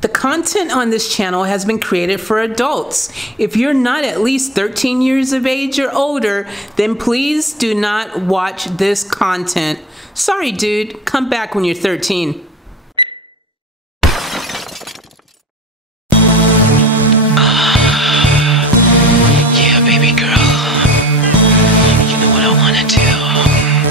The content on this channel has been created for adults. If you're not at least 13 years of age or older, then please do not watch this content. Sorry, dude. Come back when you're 13.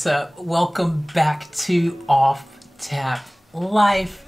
What's up? Uh, welcome back to Off Tap Life.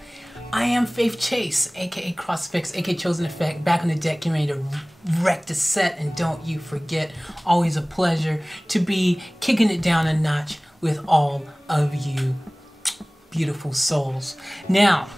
I am Faith Chase, aka Crossifex, aka Chosen Effect, back on the deck, getting ready to wreck the set. And don't you forget, always a pleasure to be kicking it down a notch with all of you beautiful souls. Now,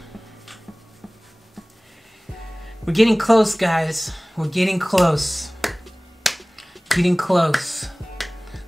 we're getting close, guys. We're getting close. Getting close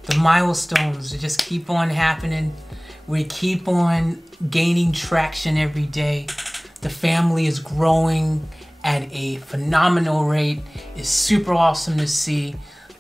the milestones just keep on happening. We keep on gaining traction every day. The family is growing at a phenomenal rate. It's super awesome to see.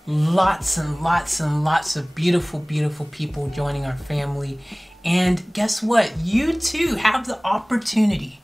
Lots and lots and lots of beautiful, beautiful people joining our family. And guess what? You too have the opportunity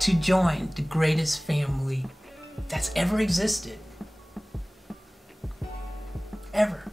to join the greatest family that's ever existed. Ever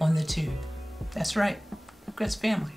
on the tube. That's right, Gret's family.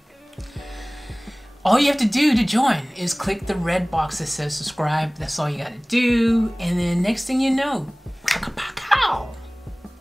All you have to do to join is click the red box that says subscribe. That's all you got to do. And then next thing you know,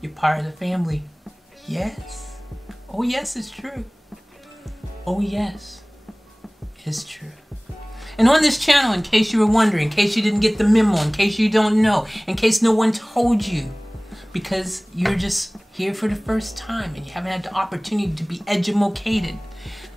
you're part of the family. Yes. Oh, yes, it's true. Oh, yes, it's true. And on this channel, in case you were wondering, in case you didn't get the memo, in case you don't know, in case no one told you, because you're just here for the first time and you haven't had the opportunity to be educated.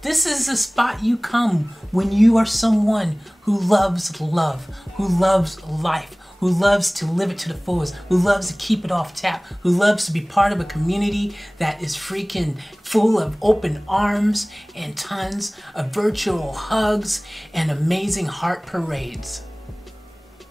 This is the spot you come when you are someone who loves love, who loves life, who loves to live it to the fullest, who loves to keep it off tap, who loves to be part of a community that is freaking full of open arms and tons of virtual hugs and amazing heart parades.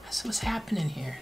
That's what's happening here.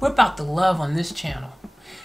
We're about the love on this channel.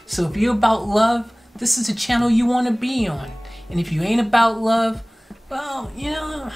So if you're about love, this is a channel you want to be on. And if you ain't about love, well, you know,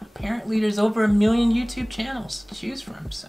apparently there's over a million YouTube channels to choose from. So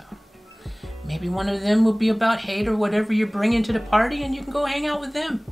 maybe one of them will be about hate or whatever you're bringing to the party and you can go hang out with them.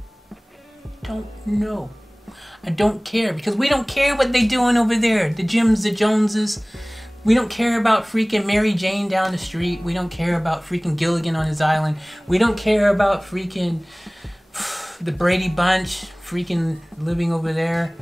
Don't know. I don't care because we don't care what they doing over there. The Jims, the Joneses. We don't care about freaking Mary Jane down the street. We don't care about freaking Gilligan on his island. We don't care about freaking the Brady Bunch freaking living over there.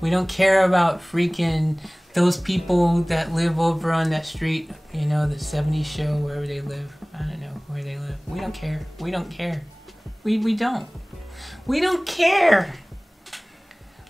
We don't care about freaking those people that live over on that street, you know, the 70s show, wherever they live. I don't know where they live. We don't care. We don't care. We, we don't. We don't care.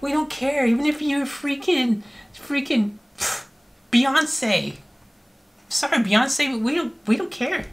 We don't care. Even if you're freaking, freaking Beyonce. Sorry, Beyonce, we don't we don't care.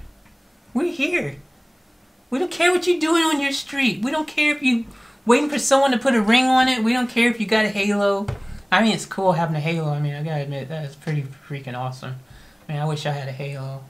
We're here. We don't care what you're doing on your street. We don't care if you waiting for someone to put a ring on it. We don't care if you got a halo. I mean, it's cool having a halo. I mean, I gotta admit that is pretty freaking awesome. I mean, I wish I had a halo.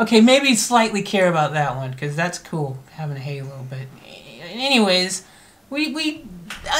Okay, maybe slightly care about that one because that's cool having a halo. But anyways, we we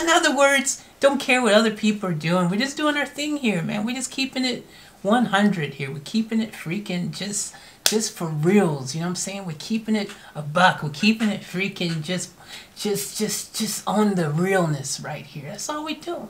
in other words don't care what other people are doing. We're just doing our thing here, man. We're just keeping it 100 here. We're keeping it freaking just just for reals. You know what I'm saying? We're keeping it a buck. We're keeping it freaking just just just just on the realness right here. That's all we do.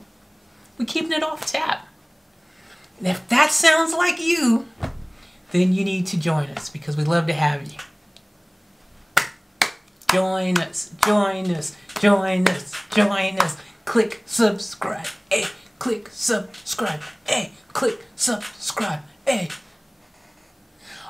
We're keeping it off tap. And if that sounds like you, then you need to join us because we'd love to have you. Join us, join us, join us, join us. Click subscribe, hey, click subscribe, hey, click subscribe, hey.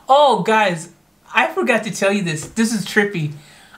Oh, guys, I forgot to tell you this. This is trippy.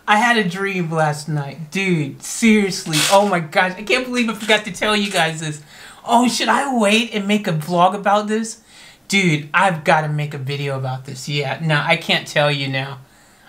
I had a dream last night. Dude, seriously. Oh my gosh. I can't believe I forgot to tell you guys this. Oh, should I wait and make a vlog about this? Dude, I've got to make a video about this. Yeah, no, I can't tell you now.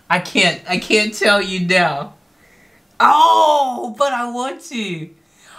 I can't, I can't tell you now. Oh, but I want to.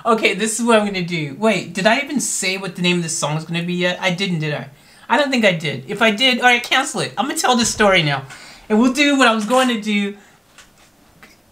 Okay, this is what I'm gonna do. Wait, did I even say what the name of this song is gonna be yet? I didn't, did I? I don't think I did. If I did, alright, cancel it. I'm gonna tell this story now. And we'll do what I was going to do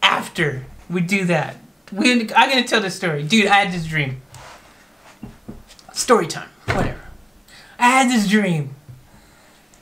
after we do that. We, I'm gonna tell the story. Dude, I had this dream. Story time. Whatever. I had this dream.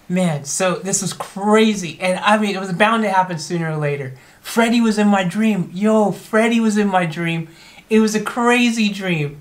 Man, so this was crazy. And I mean, it was bound to happen sooner or later. Freddie was in my dream. Yo, Freddie was in my dream. It was a crazy dream.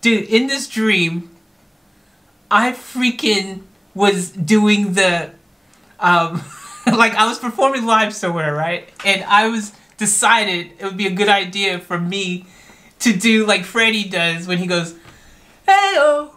Dude, in this dream, I freaking was doing the um like I was performing live somewhere, right? And I was decided it would be a good idea for me to do like Freddie does when he goes, "Hey oh,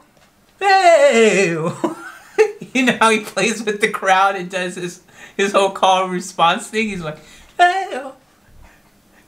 hey You know how he plays with the crowd and does his his whole call and response thing. He's like, "Hey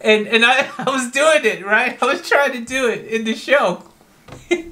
and and I, I was doing it right. I was trying to do it in the show. and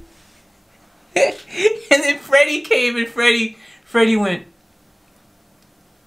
then Freddie came and Freddie Freddie went,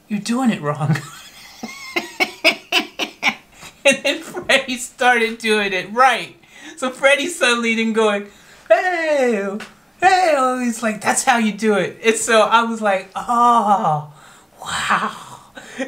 You're doing it wrong. and then Freddie started doing it right. So Freddie suddenly then going, Hey, hey, oh, he's like, That's how you do it. And so I was like, Oh, wow.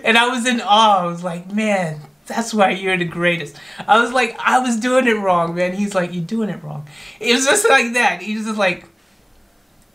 And I was in awe. I was like, Man, that's why you're the greatest. I was like, I was doing it wrong, man. He's like, you're doing it wrong. It was just like that. He was just like,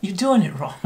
you're doing it wrong.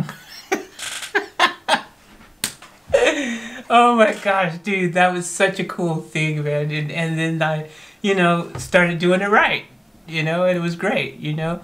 oh my gosh, dude, that was such a cool thing, man. And, and then I, you know, started doing it right, you know, and it was great, you know.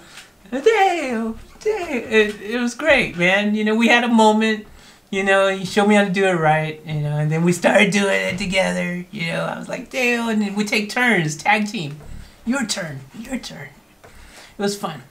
Damn, oh, damn, it, it was great, man. You know, we had a moment you know, he showed me how to do it right, you know, and then we started doing it together, you know. I was like, Dale, and we take turns, tag team. Your turn, your turn. It was fun.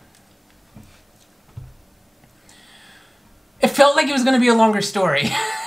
It felt like it was going to be a longer story.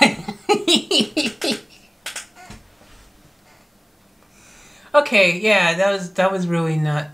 okay, yeah, that was that was really not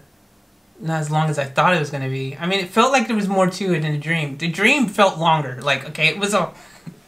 not as long as I thought it was going to be. I mean, it felt like there was more to it in the dream. The dream felt longer. Like, okay, it was a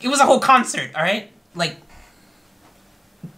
it was a whole concert, all right? Like,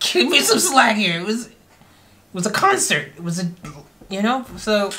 give me some slack here. It was, it was a concert. It was a, you know, so.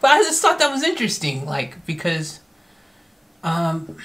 But I just thought that was interesting, like because, um,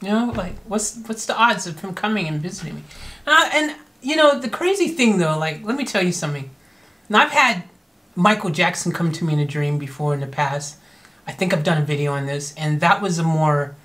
you know, like what's what's the odds of him coming and visiting me? Uh, and you know, the crazy thing though, like let me tell you something. Now I've had Michael Jackson come to me in a dream before in the past I think I've done a video on this, and that was a more.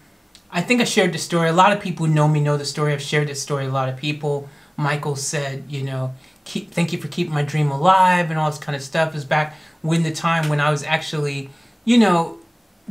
I think I shared the story. A lot of people who know me know the story. I've shared this story. A lot of people. Michael said, you know, keep thank you for keeping my dream alive and all this kind of stuff. Is back when the time when I was actually, you know,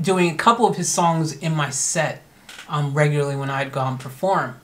doing a couple of his songs in my set um, regularly when I'd go and perform,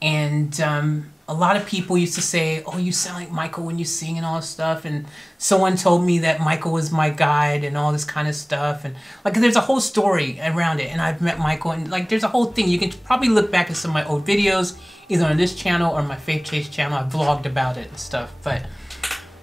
and um, a lot of people used to say, "Oh, you sound like Michael when you sing and all this stuff." And someone told me that Michael was my guide and all this kind of stuff. And like, there's a whole story around it. And I've met Michael, and like, there's a whole thing. You can probably look back at some of my old videos, either on this channel or my Faith Chase channel. I vlogged about it and stuff. But,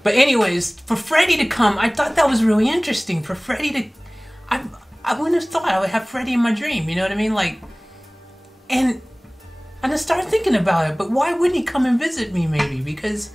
but anyways, for Freddie to come, I thought that was really interesting. For Freddie to, I, I wouldn't have thought I would have Freddie in my dream. You know what I mean? Like, and and I started thinking about it, but why wouldn't he come and visit me maybe? Because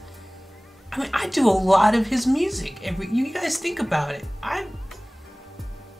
I mean, I do a lot of his music. Every you guys think about it. I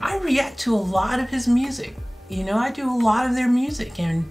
I react to a lot of his music. You know, I do a lot of their music and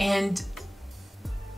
and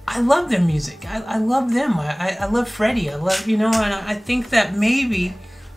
I love their music. I, I love them. I, I, I love Freddie. I love, you know, and I think that maybe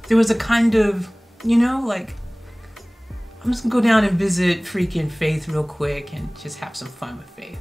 there was a kind of, you know, like I'm just gonna go down and visit freaking Faith real quick and just have some fun with Faith.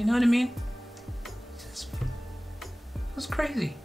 You know what I mean? It was crazy.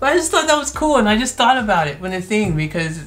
But I just thought that was cool, and I just thought about it when the thing because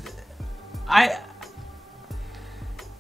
I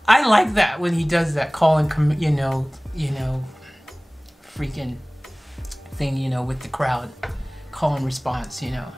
I like that when he does that call and you know you know freaking thing you know with the crowd call and response you know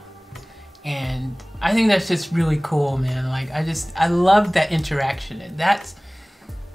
and I think that's just really cool man like I just I love that interaction and that's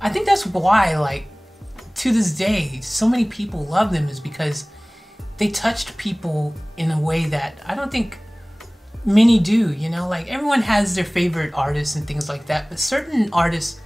I think that's why like to this day, so many people love them is because they touched people in a way that I don't think many do, you know? Like everyone has their favorite artists and things like that, but certain artists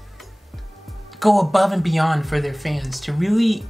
go above and beyond for their fans to really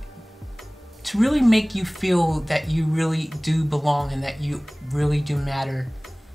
to really make you feel that you really do belong and that you really do matter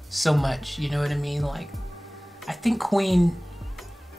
so much. You know what I mean? Like, I think Queen,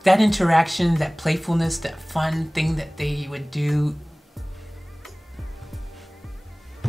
that interaction, that playfulness, that fun thing that they would do,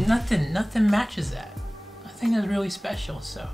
nothing, nothing matches that. I think that's really special. So.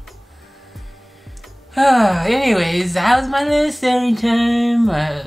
Uh, anyways, that was my little story time. Uh,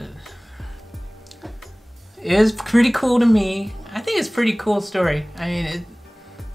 it was pretty cool to me. I think it's pretty cool story. I mean, it,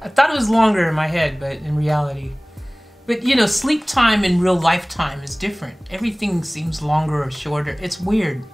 I thought it was longer in my head, but in reality. But you know, sleep time in real lifetime is different. Everything seems longer or shorter. It's weird.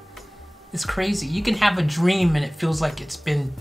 It's crazy. You can have a dream and it feels like it's been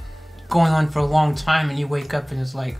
going on for a long time, and you wake up and it's like,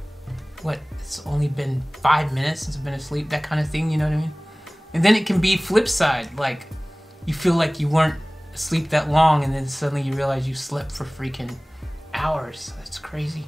what? It's only been five minutes since I've been asleep. That kind of thing. You know what I mean? And then it can be flip side, like you feel like you weren't asleep that long, and then suddenly you realize you slept for freaking hours. That's crazy.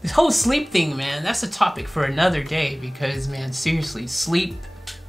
This whole sleep thing, man, that's a topic for another day because, man, seriously, sleep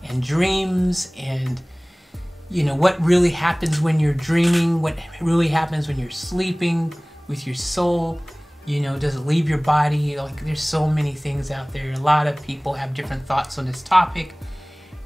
and dreams and, you know, what really happens when you're dreaming, what really happens when you're sleeping with your soul. You know, does it leave your body? Like, there's so many things out there. A lot of people have different thoughts on this topic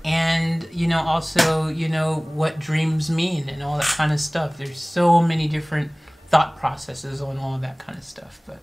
and you know also you know what dreams mean and all that kind of stuff there's so many different thought processes on all that kind of stuff but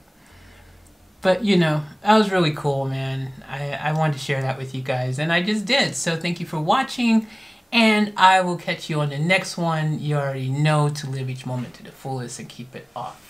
but you know that was really cool man. I, I wanted to share that with you guys and i just did. So thank you for watching and i will catch you on the next one. You already know to live each moment to the fullest and keep it off